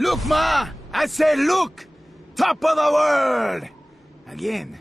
Look, Ma! I say look! Top of the world! Again.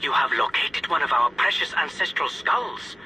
You have located one of our precious ancestral skulls.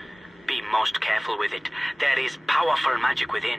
Be most careful with it. There is powerful magic within.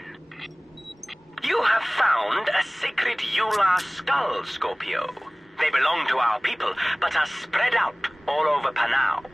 You have found a sacred Ular skull, Scorpio. They belong to our people, but are spread out all over Panau.